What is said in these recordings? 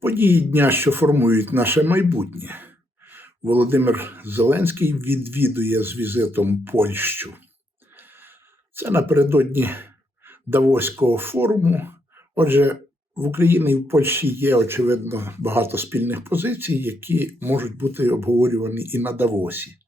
Події дня, що формують наше майбутнє. Володимир Зеленський відвідує з візитом Польщу. Це напередодні Давоського форуму. Отже, в Україні і в Польщі є, очевидно, багато спільних позицій, які можуть бути обговорювані і на Давосі.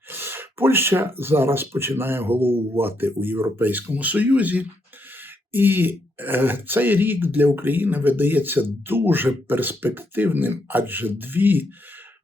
Польща зараз починає головувати у Європейському Союзі, і е, цей рік для України видається дуже перспективним, адже дві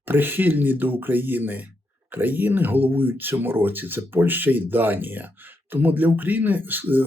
прихильні до України країни головують цьому році це Польща і Данія. Тому для України е,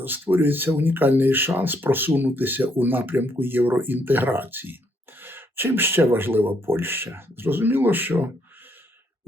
створюється унікальний шанс просунутися у напрямку євроінтеграції. Чим ще важлива Польща? Зрозуміло, що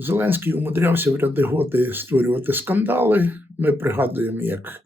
Зеленський умудрявся в ряди годи створювати скандали. Ми пригадуємо, як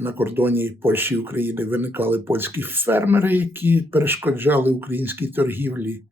на кордоні Польщі і України виникали польські фермери, які перешкоджали українській торгівлі.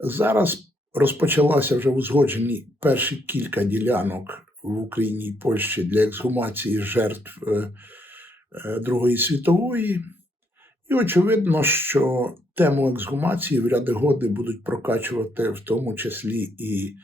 Зараз розпочалася вже узгоджені перші кілька ділянок в Україні і Польщі для ексгумації жертв е, е, Другої світової. І очевидно, що тему ексгумації в ряди годи будуть прокачувати в тому числі і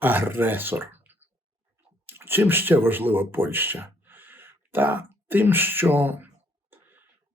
агресор. Чим ще важлива Польща? Та тим, що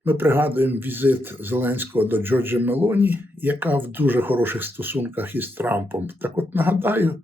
ми пригадуємо візит Зеленського до Джорджа Мелоні, яка в дуже хороших стосунках із Трампом. Так от нагадаю,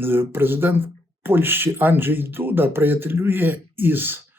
е, президент Польщі Анджей Дуда приятелює із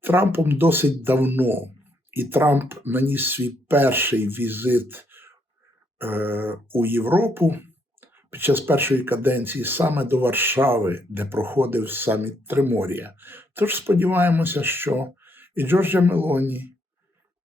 Трампом досить давно. І Трамп наніс свій перший візит е, у Європу під час першої каденції саме до Варшави, де проходив саміт Триморія. Тож сподіваємося, що і Джорджа Мелоні,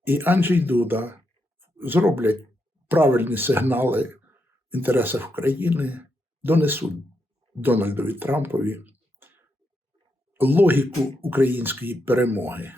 і Анджей Дуда зроблять правильні сигнали в інтересах України, донесуть Дональдові Трампові логіку української перемоги.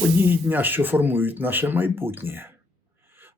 Події дня, що формують наше майбутнє.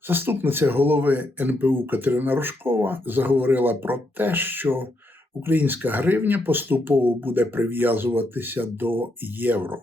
Заступниця голови НБУ Катерина Рожкова заговорила про те, що українська гривня поступово буде прив'язуватися до євро.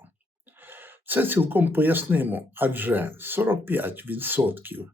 Це цілком пояснимо, адже 45%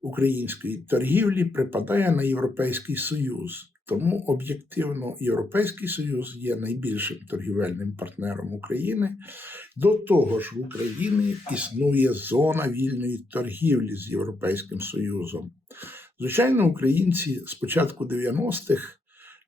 української торгівлі припадає на Європейський Союз. Тому об'єктивно Європейський Союз є найбільшим торгівельним партнером України. До того ж, в Україні існує зона вільної торгівлі з Європейським Союзом. Звичайно, українці з початку 90-х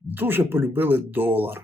дуже полюбили долар.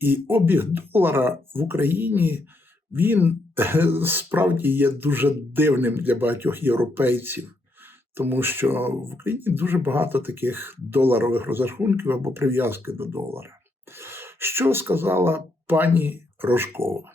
І обіг долара в Україні він справді є дуже дивним для багатьох європейців тому що в Україні дуже багато таких доларових розрахунків або прив'язки до долара. Що сказала пані Рожкова?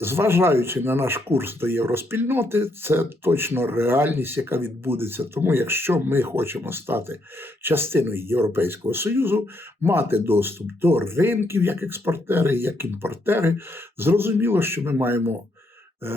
Зважаючи на наш курс до євроспільноти, це точно реальність, яка відбудеться. Тому, якщо ми хочемо стати частиною Європейського Союзу, мати доступ до ринків як експортери, як імпортери, зрозуміло, що ми маємо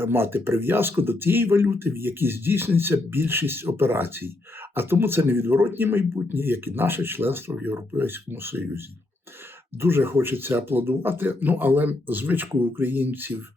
мати прив'язку до тієї валюти, в якій здійснюється більшість операцій. А тому це невідворотнє майбутнє, як і наше членство в Європейському Союзі. Дуже хочеться аплодувати, ну але звичку українців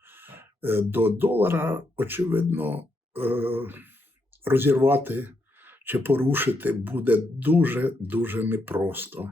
е, до долара, очевидно, е, розірвати чи порушити буде дуже-дуже непросто.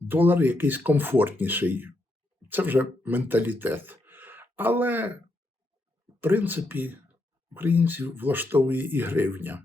Долар якийсь комфортніший, це вже менталітет. Але принципі, українців влаштовує і гривня.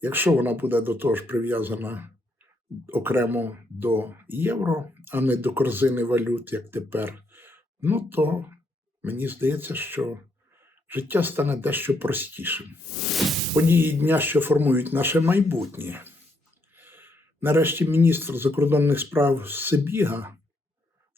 Якщо вона буде до того ж прив'язана окремо до євро, а не до корзини валют, як тепер, ну то мені здається, що життя стане дещо простішим. Події дня, що формують наше майбутнє. Нарешті міністр закордонних справ Сибіга,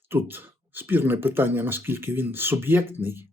тут спірне питання, наскільки він суб'єктний,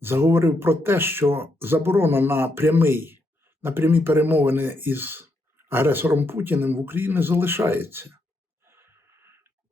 заговорив про те, що заборона на прямий, на прямі перемовини із агресором Путіним в Україні залишається.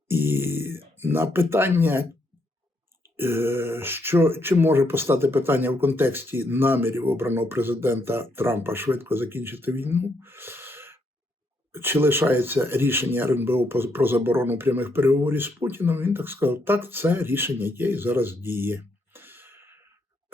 І на питання, е, що чи може постати питання в контексті намірів обраного президента Трампа швидко закінчити війну, чи лишається рішення РНБО про заборону прямих переговорів з Путіним, він так сказав: так, це рішення є і зараз діє.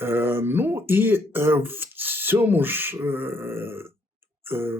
Е, ну і е, в цьому ж е, е,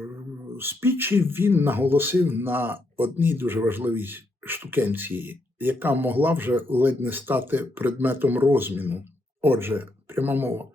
спічі він наголосив на одній дуже важливій штукенції, яка могла вже ледь не стати предметом розміну. Отже, пряма мова.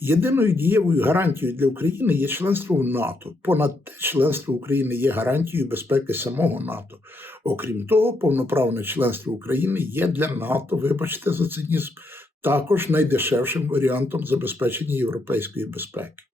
Єдиною дієвою гарантією для України є членство в НАТО. Понад те, членство України є гарантією безпеки самого НАТО. Окрім того, повноправне членство України є для НАТО, вибачте за цинізм, також найдешевшим варіантом забезпечення європейської безпеки.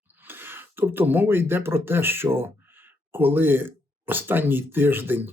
Тобто мова йде про те, що коли останній тиждень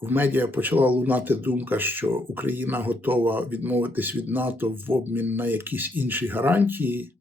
в медіа почала лунати думка, що Україна готова відмовитись від НАТО в обмін на якісь інші гарантії.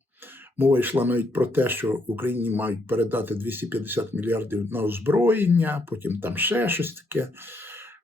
Мова йшла навіть про те, що Україні мають передати 250 мільярдів на озброєння, потім там ще щось таке.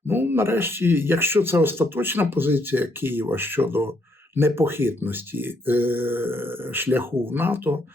Ну, нарешті, якщо це остаточна позиція Києва щодо непохитності е, шляху в НАТО,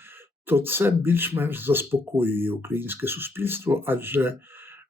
то це більш-менш заспокоює українське суспільство, адже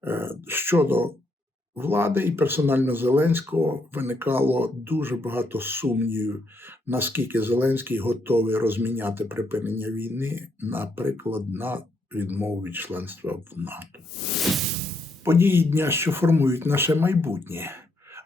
е, щодо влади і персонально Зеленського виникало дуже багато сумнівів, наскільки Зеленський готовий розміняти припинення війни, наприклад, на відмову від членства в НАТО. Події дня, що формують наше майбутнє.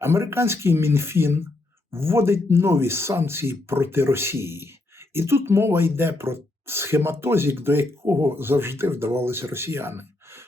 Американський Мінфін вводить нові санкції проти Росії. І тут мова йде про схематозік, до якого завжди вдавалися росіяни.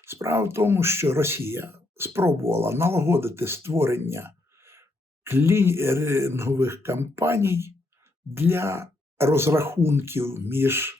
Справа в тому, що Росія спробувала налагодити створення клірингових кампаній для розрахунків між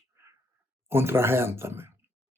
контрагентами.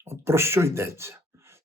От про що йдеться?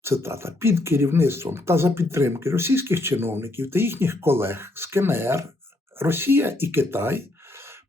Цитата під керівництвом та за підтримки російських чиновників та їхніх колег з КНР, Росія і Китай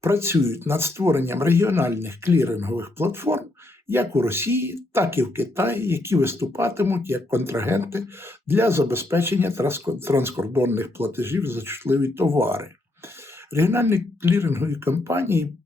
працюють над створенням регіональних клірингових платформ як у Росії, так і в Китаї, які виступатимуть як контрагенти для забезпечення транскордонних платежів за чутливі товари. Регіональні клірингові компанії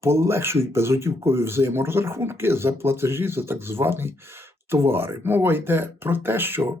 полегшують безготівкові взаєморозрахунки за платежі за так звані товари. Мова йде про те, що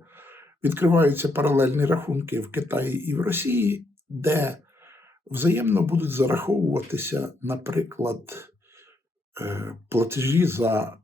відкриваються паралельні рахунки в Китаї і в Росії, де взаємно будуть зараховуватися, наприклад, е, платежі за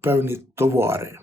певні товари.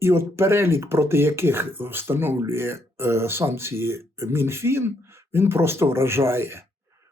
І от перелік, проти яких встановлює е, санкції Мінфін, він просто вражає.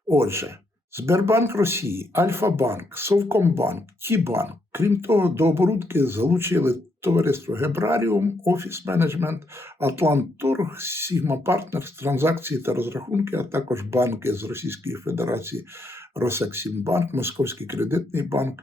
Отже, Сбербанк Росії, Альфа-Банк, Совкомбанк, Тібанк. Крім того, до оборудки залучили товариство Гебраріум, Офіс Менеджмент, Атлантторг, Сігма Партнерс, транзакції та розрахунки, а також банки з Російської Федерації Росексімбанк, Московський кредитний банк,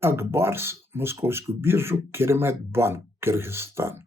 Акбарс, Московську біржу, Кереметбанк, Киргизстан.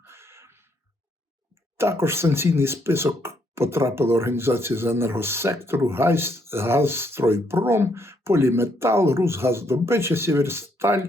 Також в санкційний список потрапили організації з енергосектору, Газ, Газстройпром, Поліметал, Русгаздобича, Сіверсталь,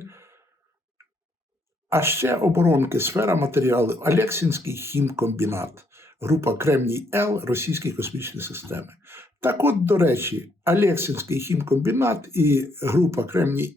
а ще оборонки, сфера матеріалів, Алексінський хімкомбінат, група Кремній Л Російські космічні системи. Так от, до речі, Алексінський хімкомбінат і група Кремній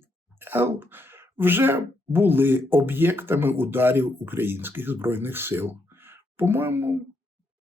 Л вже були об'єктами ударів українських збройних сил. По-моєму,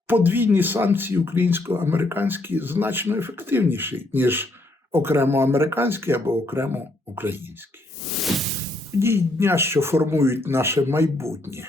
подвійні санкції українсько-американські значно ефективніші, ніж окремо американські або окремо українські. Події дня, що формують наше майбутнє.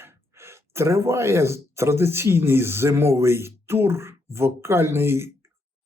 Триває традиційний зимовий тур вокальної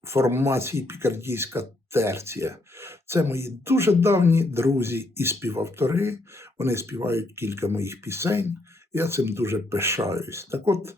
формації Пікардійська терція. Це мої дуже давні друзі і співавтори. Вони співають кілька моїх пісень. Я цим дуже пишаюсь. Так от,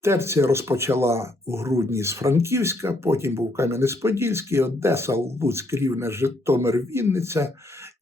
терція розпочала у грудні з Франківська, потім був Кам'янець-Подільський, Одеса, Луцьк, Рівне, Житомир, Вінниця.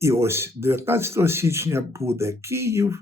І ось 19 січня буде Київ,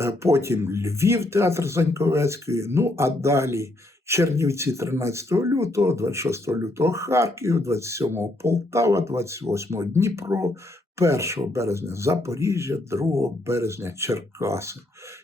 е, потім Львів, театр Заньковецької. Ну а далі Чернівці 13 лютого, 26 лютого Харків, 27 Полтава, 28 Дніпро, 1 березня Запоріжжя, 2 березня Черкаси.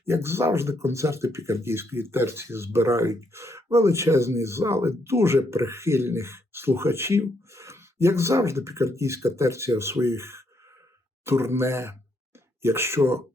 Як завжди, концерти Пікардійської терції збирають величезні зали, дуже прихильних слухачів. Як завжди, Пікардійська терція в своїх турне, якщо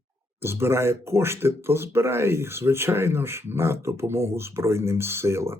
збирає кошти, то збирає їх, звичайно ж, на допомогу Збройним силам.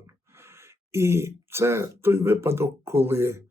І це той випадок, коли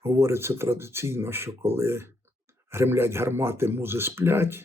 говориться традиційно, що коли гремлять гармати, музи сплять,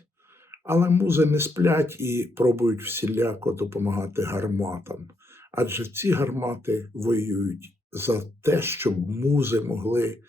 але музи не сплять і пробують всіляко допомагати гарматам. Адже ці гармати воюють за те, щоб музи могли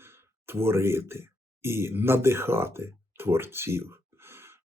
творити і надихати творців.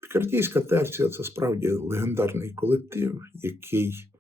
Пікардійська терція це справді легендарний колектив, який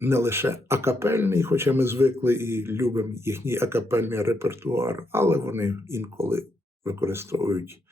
не лише акапельний, хоча ми звикли і любимо їхній акапельний репертуар, але вони інколи використовують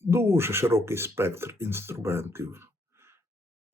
дуже широкий спектр інструментів,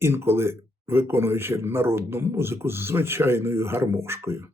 інколи виконуючи народну музику з звичайною гармошкою.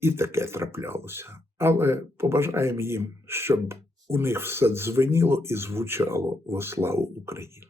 І таке траплялося. Але побажаємо їм, щоб у них все дзвеніло і звучало во славу України.